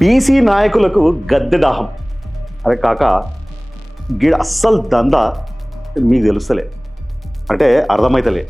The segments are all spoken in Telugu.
బీసీ నాయకులకు గద్దె దాహం. అరే కాక గీడ అస్సలు దందా మీకు తెలుస్తలే. అంటే అర్థమైతలే.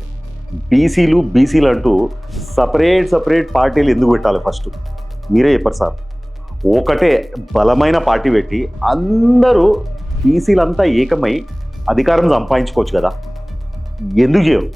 బీసీలు బీసీలు అంటూ సపరేట్ సపరేట్ పార్టీలు ఎందుకు పెట్టాలి ఫస్ట్? మీరే చెప్పారు సార్. ఒకటే బలమైన పార్టీ పెట్టి అందరూ బీసీలంతా ఏకమై అధికారం సంపాదించుకోవచ్చు కదా? ఎందుకు చేయరు?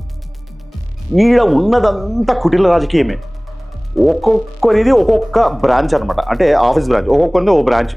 ఈడ ఉన్నదంతా కుటిల రాజకీయమే. ఒక్కొక్కరిది ఒక్కొక్క బ్రాంచ్ అనమాట అంటే ఆఫీస్ బ్రాంచ్. ఒక్కొక్కరిది ఓ బ్రాంచ్.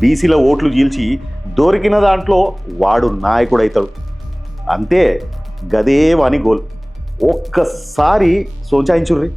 బీసీల ఓట్లు గీల్చి దొరికిన దాంట్లో వాడు నాయకుడు అవుతాడు అంతే గదే వాని గోల్. ఒక్కసారి సోచాయించుర్రి.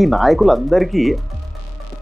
ఈ నాయకులందరికీ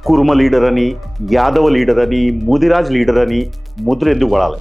కుర్మ లీడర్ అని యాదవ లీడర్ అని ముదిరాజ్ లీడర్ అని ముద్ర ఎందుకు పడాలి?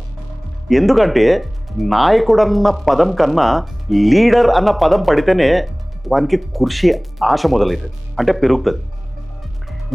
ఎందుకంటే నాయకుడన్న పదం కన్నా లీడర్ అన్న పదం పడితేనే వానికి కృషి ఆశ మొదలవుతుంది అంటే పెరుగుతుంది.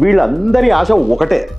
వీళ్ళందరి ఆశ ఒకటే.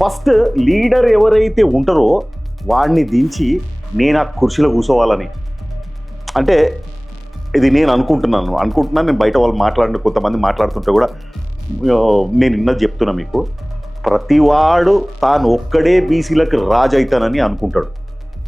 ఫస్ట్ లీడర్ ఎవరైతే ఉంటారో వాడిని దించి నేను ఆ కుర్చీలో కూర్చోవాలని అంటే ఇది నేను అనుకుంటున్నాను. అనుకుంటున్నాను నేను బయట వాళ్ళు మాట్లాడిన కొంతమంది మాట్లాడుతుంటే కూడా నేను ఇన్నది చెప్తున్నా మీకు. ప్రతివాడు తాను ఒక్కడే బీసీలకు రాజు అవుతానని అనుకుంటాడు.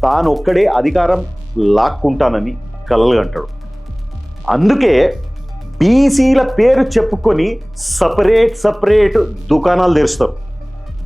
తాను ఒక్కడే అధికారం లాక్కుంటానని కలలుగంటాడు. అందుకే బీసీల పేరు చెప్పుకొని సపరేట్ సపరేట్ దుకాణాలు తెరుస్తారు.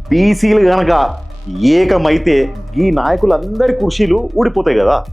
బీసీలు కనుక ఏకమైతే ఈ నాయకులందరి కృషిలు ఊడిపోతాయి కదా.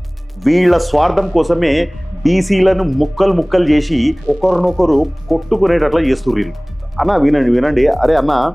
వీళ్ళ స్వార్థం కోసమే బీసీలను ముక్కలు ముక్కలు చేసి ఒకరినొకరు కొట్టుకునేటట్లా చేస్తుర్రు వీళ్ళు. అన్న వినండి వినండి. అరే అన్న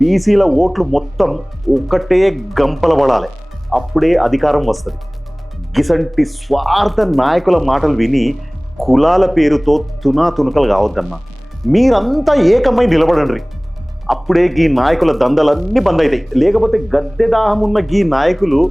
బీసీల ఓట్లు మొత్తం ఒకటే గంపల పడాలి అప్పుడే అధికారం వస్తుంది. గిసంటి స్వార్థ నాయకుల మాటలు విని కులాల పేరుతో తునా తునకలు కావద్దన్న మీరంతా ఏకమై నిలబడండి. అప్పుడే గీ నాయకుల దందలన్నీ బంద్ అవుతాయి లేకపోతే గద్దె దాహం ఉన్న గీ నాయకులు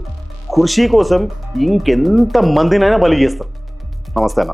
కృషి కోసం ఇంకెంత మందినైనా బలి చేస్తారు. నమస్తే అన్న.